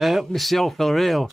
Mr. Old Fella here,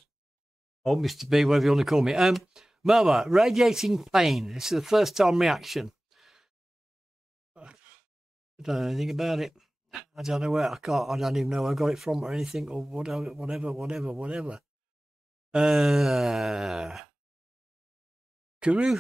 or Mr. B, whatever you want to call me. Um, Mother, radiating pain. This is the first time reaction. I don't know anything about it. I don't know where I can't. I don't even know where I got it from or anything or whatever, whatever, whatever, whatever. Uh, Kuru,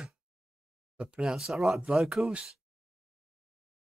I pronounced that right. Vocals.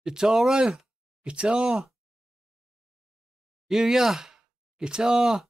Guitaro, guitar. Yuya, guitar.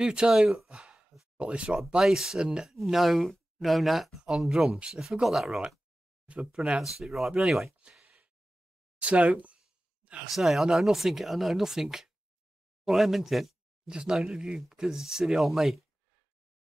Uto, got this right. Bass and no, no nat on drums. If I got that right, if I pronounced it right. But anyway, so I say I know nothing. I know nothing. Well, I meant it. Just know because it's silly old me.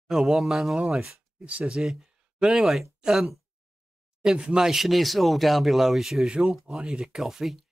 Oh, one man alive. It says here. But anyway, um, information is all down below as usual. I need a coffee.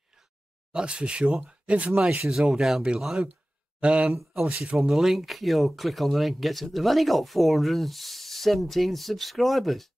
That's for sure. Information is all down below. Um, obviously, from the link, you'll click on the link and get to it. They've only got 417 subscribers.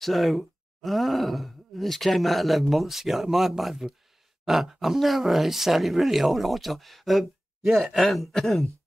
So, ah, this came out 11 months ago. My, my uh, I'm never sounding really old. Um, yeah, um,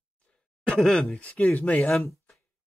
excuse me. Um,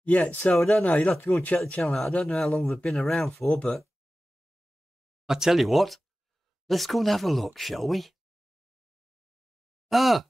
yeah, so I don't know. You'll have to go and check the channel out. I don't know how long they've been around for, but I tell you what, let's go and have a look, shall we? Ah,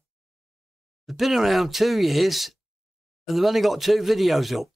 they've been around two years and they've only got two videos up.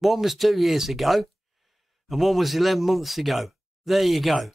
One was two years ago and one was 11 months ago. There you go.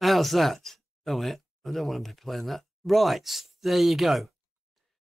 How's that? Oh, yeah, I don't want to be playing that. Right, there you go.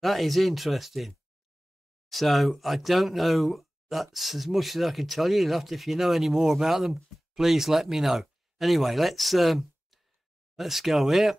That is interesting. So I don't know. That's as much as I can tell you. To, if you know any more about them, please let me know. Anyway, let's um, let's go here.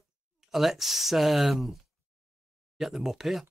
Let's um, get them up here,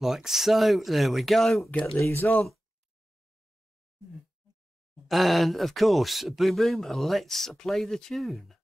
like so. There we go. Get these on, and of course, boom boom. Let's play the tune.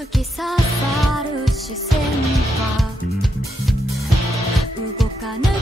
突き刺さる視線は動かぬ影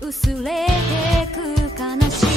薄れてく悲しみ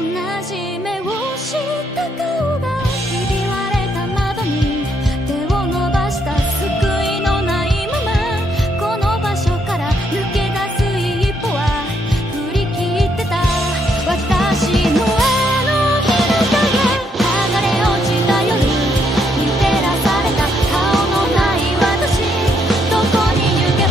同じ目をした顔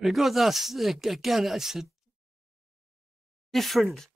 Good. That's again, it's a different.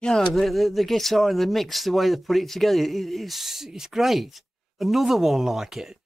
You know, the, the, the guitar and the mix, the way they put it together, it, it's it's great. Another one like it.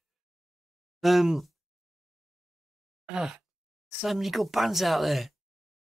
Um, so many good bands out there.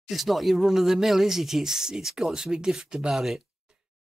Just not your run of the mill, is it? It's it's got something different about it.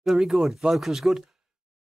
Very good. Vocals good.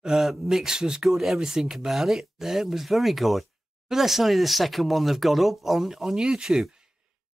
Uh, mix was good. Everything about it there was very good. But that's only the second one they've got up on, on YouTube.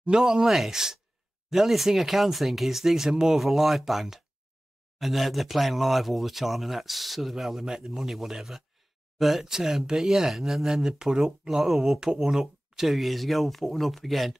Not unless the only thing I can think is these are more of a live band and they're, they're playing live all the time and that's sort of how they make the money, whatever. But um, but yeah, and then, then they put up like, oh, we'll put one up two years ago, we'll put one up again.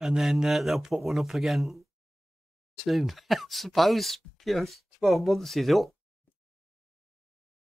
And then uh, they'll put one up again soon. I suppose, you know, 12 months is up.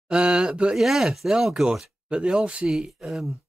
Uh, but yeah, they are good. But they obviously um,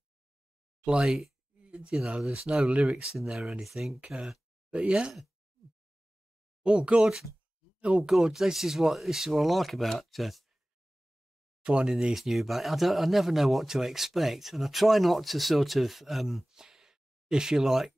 play you know, there's no lyrics in there or anything. Uh, but yeah, all good, all good. This is what this is what I like about uh, finding these new bands. I don't, I never know what to expect, and I try not to sort of, um, if you like.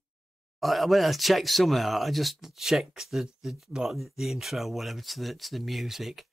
I, when I check somehow, I just check the the well, the intro or whatever to the to the music,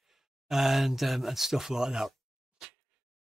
and um, and stuff like that.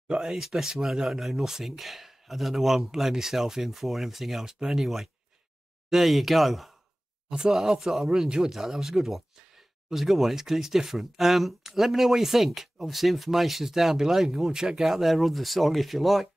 But it's better when I don't know nothing. I don't know what I'm blaming myself in for and everything else. But anyway, there you go. I thought I thought I really enjoyed that. That was a good one. It was a good one. It's it's different. Um, let me know what you think. Obviously, information's down below. You can go and check out their other song if you like.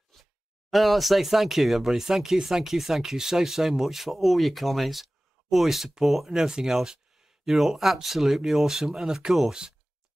And I'll say thank you, everybody. Thank you, thank you, thank you so so much for all your comments, all your support, and everything else. You're all absolutely awesome. And of course,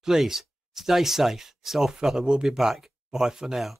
please stay safe. Soul Fella we'll be back. Bye for now.